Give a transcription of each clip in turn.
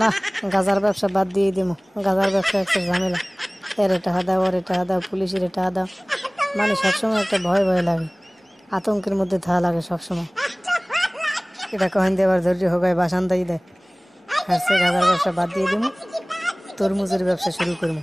না, গাজার ব্যবসা বাদ দিয়ে দিব গাজার ব্যবসা একটা ঝামেলা। এর টাকা দাও, ওর টাকা দাও পুলিশের এটা দাও। মানে সবসময় একটা ভয় ভয় লাগে। আতঙ্কের মধ্যে থা লাগে সবসময়। এটা কহেন দেবার ধৈর্য হোগায়, বাসান দেয় আর সে গাজার ব্যবসা বাদ দিয়ে দিব তরমুজের ব্যবসা শুরু করব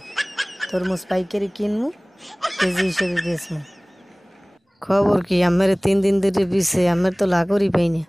তরমুজ পাইকারি কিনবো কেজি হিসেবে বেচবো খবর কি আমার তিন দিন ধরে বিষে আমার তো লাগরই পাই না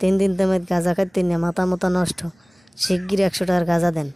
তিন দিন তো আমার গাঁজা খাইতে না মাথা মাথা নষ্ট। শিগগির একশো টাকার গাঁজা দেন।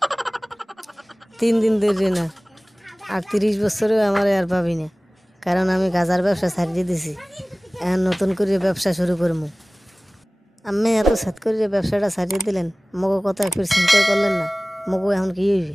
তিন দিন ধরে না। আর তিরিশ বছরেও আমার আর পাবি না। কারণ আমি গাঁজার ব্যবসা ছাড়িয়ে দিছি এখন নতুন করে ব্যবসা শুরু করব। আমি এত সাত করে ব্যবসাটা ছাড়িয়ে দিলেন, মগো কথা একটু চিন্তা করলেন না। মগো এখন কি হইবে?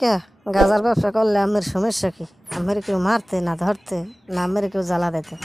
কে গাজার ব্যবসা করলে আমার সমস্যা কি? আমার কেউ মারতে না ধরতে, না আমার কেউ জ্বালা দিতে?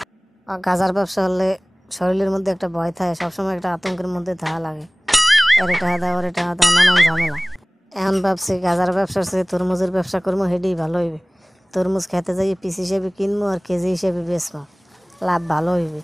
আর গাজার ব্যবসা হলে শরীরের মধ্যে একটা ভয় থাকে, সবসময় একটা আতঙ্কের মধ্যে থাকা লাগে। এরে টাকা দাও ওরে টাকা দাও, নানান ঝামেলা। এখন ভাবছি গাজার ব্যবসার চেয়ে তরমুজের ব্যবসা করব, হেডেই ভালো হইবে। তরমুজ খেতে যাই, পিস হিসেবে কিনবো আর কেজি হিসেবে বেচবো। লাভ ভালো হইবে।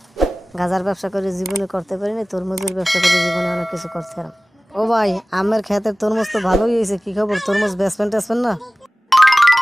গাজার ব্যবসা করে জীবনে করতে পারিনি তরমুজের ব্যবসা করে জীবনে অনেক কিছু করতে পারলাম। ও ভাই, আমের খেতের তরমুজ তো ভালোই হয়েছে কি খবর? তরমুজ বেচবেন টেচবেন না?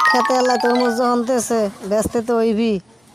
খেতে আল্লাহ তরমুজ যখন তেছে বেচতে তো ওইবি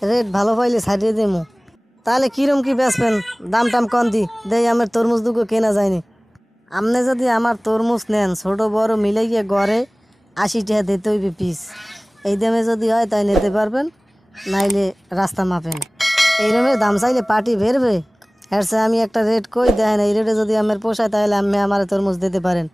রেট ভালো পাইলে ছাড়িয়ে দেবো তাহলে কিরম কি বেচবেন? দাম টাম কম দি। দেয় আমার তরমুজ দুটো কেনা যায়নি। আপনি যদি আমার তরমুজ নেন, ছোট, বড়, মিলে গিয়ে গড়ে আশি টাকা দিতে হইবে পিস এই দামে যদি হয়, তাই নিতে পারবেন, নাইলে রাস্তা মাপেন। এই রকমের দাম চাইলে পার্টি বেরবে। চেয়ে আমি একটা রেট কই দেন এই রেটে যদি আমার পোষায়, তাহলে আমি আমার তরমুজ দিতে পারেন।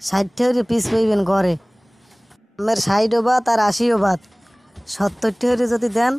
ষাট টাকা পিস পাইবেন ঘরে আমার ষাটও বাদ আর আশিও বাদ। সত্তর টাকা যদি দেন,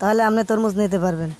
তাহলে আপনি তরমুজ নিতে পারবেন।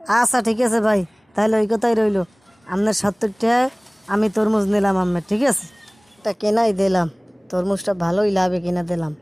আচ্ছা ঠিক আছে ভাই, তাহলে ওই কথাই রইল। আপনার সত্তর টাকায় আমি তরমুজ নিলাম আপনার ঠিক আছে? এটা কেনাই দিলাম। তরমুজটা ভালোই লাভে কিনা দিলাম।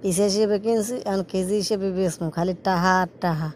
পিস হিসেবে কিনছি, এখন কেজি হিসেবে বেচবো খালি টাহা আর টাহা।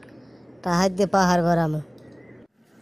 টাহাই দিয়ে পাহাড় ভরামো।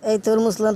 এই তরমুজ লন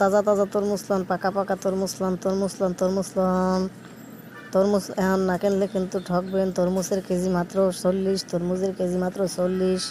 তাজা তাজা তরমুজ লন, পাকা পাকা তরমুজ লন তরমুজ লন তরমুজ লন। তরমুজ এখন না কিনলে কিন্তু ঠকবেন, তরমুজের কেজি মাত্র চল্লিশ, তরমুজের কেজি মাত্র চল্লিশ।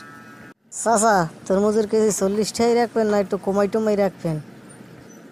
চাচা, তরমুজের কেজি চল্লিশটাই রাখবেন না একটু কমাই টমাই রাখবেন?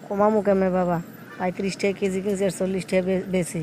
কমামু কেমে বাবা? পঁয়ত্রিশ টাকা কেজি কিনছি, আর চল্লিশ টাকা বেশি।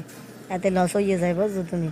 এতে লস হয়ে যায় বুঝছ তুমি।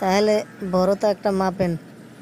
তাহলে বড় তো একটা মাপেন,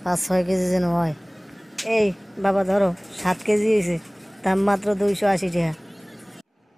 পাঁচ, ছয় কেজি যেন হয়। এই বাবা ধরো, সাত কেজি হয়েছে, দাম মাত্র দুইশো আশি টাকা।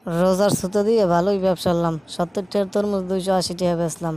রোজার সুতো দিয়ে ভালোই ব্যবসা করলাম, সত্তর টাকার তরমুজ দুইশো আশি টাকা বেচলাম।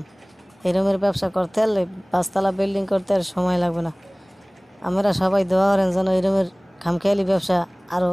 এরমের ব্যবসা করতে হলে পাঁচতলা বিল্ডিং করতে আর সময় লাগবে না। আমরা সবাই দোয়া করেন যেন এরমের খামখেয়ালি ব্যবসা আরও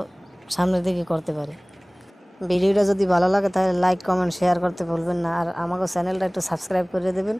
সামনের দিকে করতে পারি। ভিডিওটা যদি ভালো লাগে তাহলে লাইক কমেন্ট শেয়ার করতে ভুলবেন না। আর আমাকে চ্যানেলটা একটু সাবস্ক্রাইব করে দেবেন,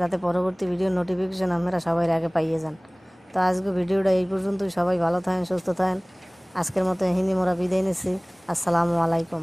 যাতে পরবর্তী ভিডিও নোটিফিকেশান আপনারা সবাই আগে পাইয়ে যান। তো আজকে ভিডিওটা এই পর্যন্তই। সবাই ভালো থাকেন, সুস্থ থাকেন। আজকের মতো হিন্দি মোরা বিদায় নিচ্ছি। আসসালামু আলাইকুম।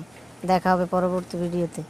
দেখা হবে পরবর্তী ভিডিওতে